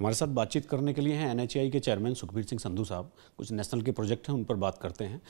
हमारे साथ बातचीत करने के लिए हैं एनएचआई के चेयरमैन सुखबीर सिंह संधू साहब। कुछ नेशनल के प्रोजेक्ट हैं, उन पर बात करते हैं।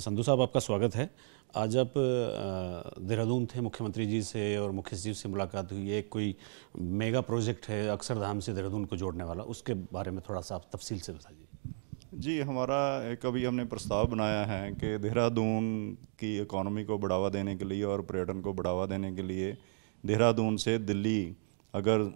संधू साहब, आपका स्वागत है। आज आप देहरादून थे, मुख्यमंत्री जी से और मुख्य सचिव से मुलाकात हुई। एक कोई मेगा प्रोजेक्ट है अक्षरधाम से देहरादून को जोड़ने वाला, उसके बारे में थोड़ा सा आप तफसील से बताइए। जी, हमारा एक अभी हमने प्रस्ताव बनाया है कि देहरादून की इकोनॉमी को बढ़ावा देने के लिए और पर्यटन को बढ़ावा देने के लिए देहरादून से दिल्ली अगर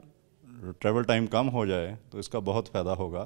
ट्रैवल टाइम कम हो जाए तो इसका बहुत फ़ायदा होगा।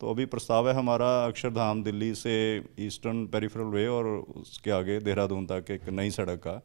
तो अभी प्रस्ताव है हमारा अक्षरधाम, दिल्ली से ईस्टर्न पेरिफेरल वे और उसके आगे देहरादून तक एक नई सड़क का।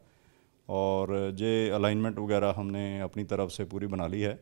और ये अलाइनमेंट वगैरह हमने अपनी तरफ़ से पूरी बना ली है।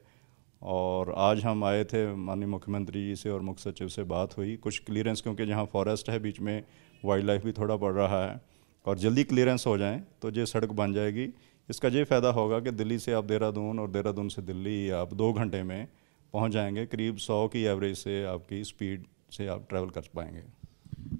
और आज हम आए थे, माननीय मुख्यमंत्री जी से और मुख्य सचिव से बात हुई। कुछ क्लियरेंस क्योंकि जहाँ फॉरेस्ट है, बीच में वाइल्ड लाइफ भी थोड़ा पड़ रहा है। और जल्दी क्लियरेंस हो जाए तो ये सड़क बन जाएगी। इसका ये फ़ायदा होगा कि दिल्ली से आप देहरादून और देहरादून से दिल्ली आप दो घंटे में पहुँच जाएँगे करीब सौ की एवरेज से आपकी स्पीड से आप ट्रैवल कर पाएँगे।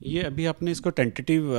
ये अभी आपने इसको टेंटेटिव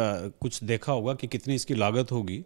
कुछ देखा होगा कि कितनी इसकी लागत होगी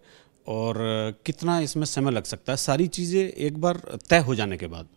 और कितना इसमें समय लग सकता है। सारी चीज़ें एक बार तय हो जाने के बाद।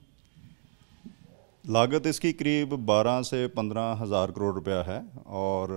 लागत इसकी करीब 12 से पंद्रह हज़ार करोड़ रुपया है और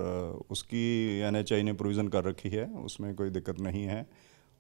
उसकी एन ने प्रोविज़न कर रखी है उसमें कोई दिक्कत नहीं है।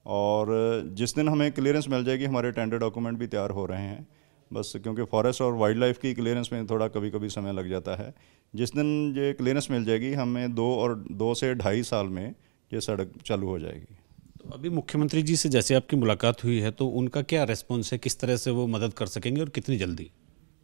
और जिस दिन हमें क्लियरेंस मिल जाएगी हमारे टेंडर डॉक्यूमेंट भी तैयार हो रहे हैं। बस क्योंकि फॉरेस्ट और वाइल्ड लाइफ की क्लियरेंस में थोड़ा कभी कभी समय लग जाता है। जिस दिन ये क्लियरेंस मिल जाएगी हमें दो और दो से ढाई साल में ये सड़क चालू हो जाएगी। तो अभी मुख्यमंत्री जी से जैसे आपकी मुलाकात हुई है तो उनका क्या रेस्पॉन्स है? किस तरह से वो मदद कर सकेंगे और कितनी जल्दी?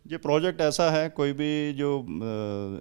ये प्रोजेक्ट ऐसा है कोई भी जो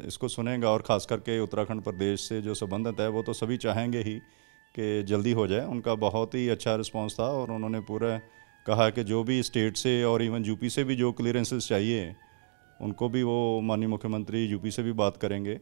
इसको सुनेगा और ख़ास करके उत्तराखंड प्रदेश से जो संबंधित है वो तो सभी चाहेंगे ही। कि जल्दी हो जाए। उनका बहुत ही अच्छा रिस्पांस था और उन्होंने पूरा कहा कि जो भी स्टेट से और इवन यूपी से भी जो क्लियरेंसेस चाहिए, उनको भी वो माननीय मुख्यमंत्री यूपी से भी बात करेंगे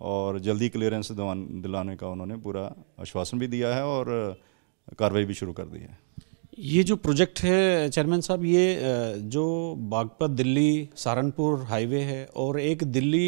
और जल्दी क्लियरेंस दिलाने का उन्होंने पूरा आश्वासन भी दिया है और कार्रवाई भी शुरू कर दी है। ये जो प्रोजेक्ट है चेयरमैन साहब, ये जो बागपत दिल्ली सहारनपुर हाईवे है और एक Delhi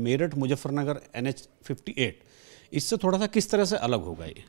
Meerut Muzaffarnagar N H fifty eight इससे थोड़ा सा किस तरह से अलग होगा ये?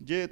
ये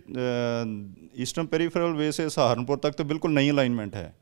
ईस्टर्न पेरीफेरल वे से सहारनपुर तक तो बिल्कुल नई अलाइनमेंट है।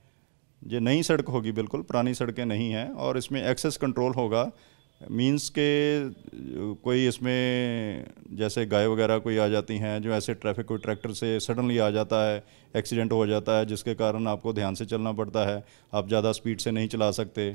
ये नई सड़क होगी बिल्कुल, पुरानी सड़कें नहीं हैं और इसमें एक्सेस कंट्रोल होगा। मींस के, कोई इसमें जैसे गाय वगैरह कोई आ जाती हैं, जो ऐसे ट्रैफ़िक कोई ट्रैक्टर से सडनली आ जाता है एक्सीडेंट हो जाता है, जिसके कारण आपको ध्यान से चलना पड़ता है, आप ज़्यादा स्पीड से नहीं चला सकते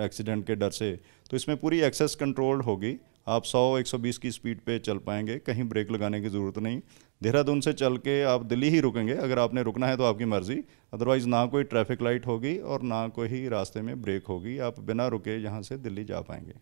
एक्सीडेंट के डर से। तो इसमें पूरी एक्सेस कंट्रोल होगी। आप 100-120 की स्पीड पे चल पाएँगे, कहीं ब्रेक लगाने की ज़रूरत नहीं। देहरादून से चल के आप दिल्ली ही रुकेंगे। अगर आपने रुकना है तो आपकी मर्ज़ी। अदरवाइज़ ना कोई ट्रैफ़िक लाइट होगी और ना कोई रास्ते में ब्रेक होगी। आप बिना रुके यहाँ से दिल्ली जा पाएँगे।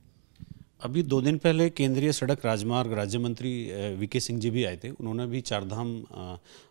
अभी दो दिन पहले केंद्रीय सड़क राजमार्ग राज्य मंत्री वीके सिंह जी भी आए थे। उन्होंने भी चारधाम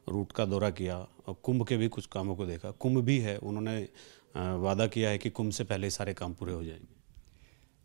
रूट का दौरा किया और कुंभ के भी कुछ कामों को देखा। कुंभ भी है। उन्होंने वादा किया है कि कुंभ से पहले सारे काम पूरे हो जाएँगे।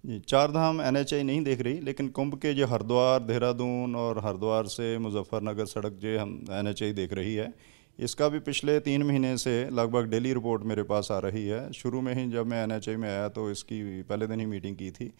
जी चार धाम एन नहीं देख रही, लेकिन कुंभ के जो हरिद्वार, देहरादून और हरिद्वार से मुजफ्फरनगर सड़क जो हम एन एच आई देख रही है, इसका भी पिछले तीन महीने से लगभग डेली रिपोर्ट मेरे पास आ रही है। शुरू में ही जब मैं एन एच आई में आया तो इसकी पहले दिन ही मीटिंग की थी।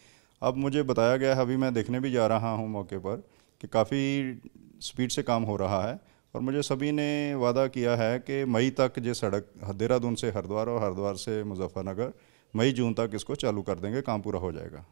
अब मुझे बताया गया है अभी मैं देखने भी जा रहा हूँ मौके पर, कि काफ़ी स्पीड से काम हो रहा है और मुझे सभी ने वादा किया है कि मई तक जो सड़क, देहरादून से हरिद्वार और हरिद्वार से मुजफ्फरनगर मई जून तक इसको चालू कर देंगे काम पूरा हो जाएगा।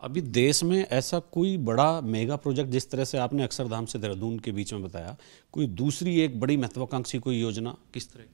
अभी देश में ऐसा कोई बड़ा मेगा प्रोजेक्ट जिस तरह से आपने अक्षरधाम से देहरादून के बीच में बताया कोई दूसरी एक बड़ी महत्वाकांक्षी कोई योजना किस तरह?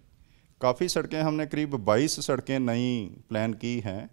काफ़ी सड़कें हमने करीब 22 सड़कें नई प्लान की हैं।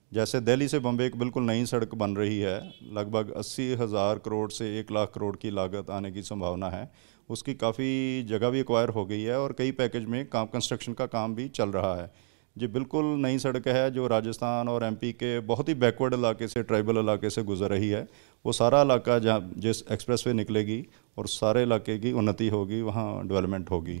जैसे दिल्ली से बम्बे एक बिल्कुल नई सड़क बन रही है। लगभग अस्सी हज़ार करोड़ से एक लाख करोड़ की लागत आने की संभावना है। उसकी काफ़ी जगह भी एक्वायर हो गई है और कई पैकेज में काम कंस्ट्रक्शन का काम भी चल रहा है। जी, बिल्कुल नई सड़क है जो राजस्थान और एमपी के बहुत ही बैकवर्ड इलाके से ट्राइबल इलाके से गुजर रही है। वो सारा इलाका जहाँ, जिस एक्सप्रेस वे निकलेगी और सारे इलाके की उन्नति होगी, वहाँ डेवलपमेंट होगी।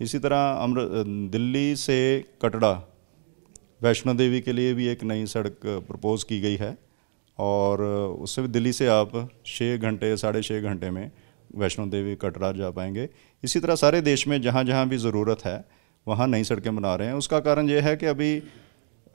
इसी तरह अमर दिल्ली से कटड़ा, वैष्णो देवी के लिए भी एक नई सड़क प्रपोज़ की गई है और उससे भी दिल्ली से आप छः घंटे, साढ़े छः घंटे में वैष्णो देवी कटरा जा पाएँगे। इसी तरह सारे देश में जहाँ जहाँ भी ज़रूरत है वहाँ नई सड़कें बना रहे हैं। उसका कारण ये है कि अभी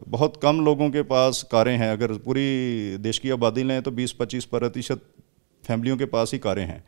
बहुत कम लोगों के पास कारें हैं। अगर पूरी देश की आबादी लें तो 20-25 प्रतिशत फैमिलियों के पास ही कारें हैं।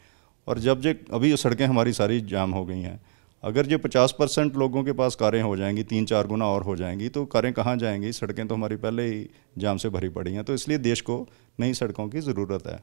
और जब जो अभी सड़कें हमारी सारी जाम हो गई हैं, अगर जो 50 परसेंट लोगों के पास कारें हो जाएँगी तीन चार गुना और हो जाएँगी तो कारें कहाँ जाएँगी? सड़कें तो हमारी पहले ही जाम से भरी पड़ी हैं। तो इसलिए देश को नई सड़कों की ज़रूरत है।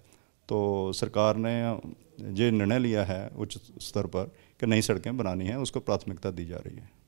तो सरकार ने ये निर्णय लिया है उच्च स्तर पर कि नई सड़कें बनानी हैं, उसको प्राथमिकता दी जा रही है।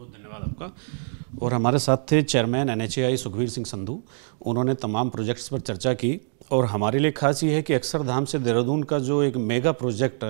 बहुत धन्यवाद आपका। और हमारे साथ थे चेयरमैन एन सुखवीर सिंह संधू। उन्होंने तमाम प्रोजेक्ट्स पर चर्चा की और हमारे लिए खास ये है कि अक्षरधाम से देहरादून का जो एक मेगा प्रोजेक्ट,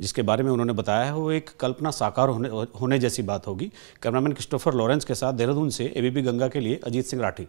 जिसके बारे में उन्होंने बताया है, वो एक कल्पना साकार होने होने जैसी बात होगी। कैमरामैन क्रिस्टोफर लॉरेंस के साथ देहरादून से एबीपी गंगा के लिए अजीत सिंह राठी।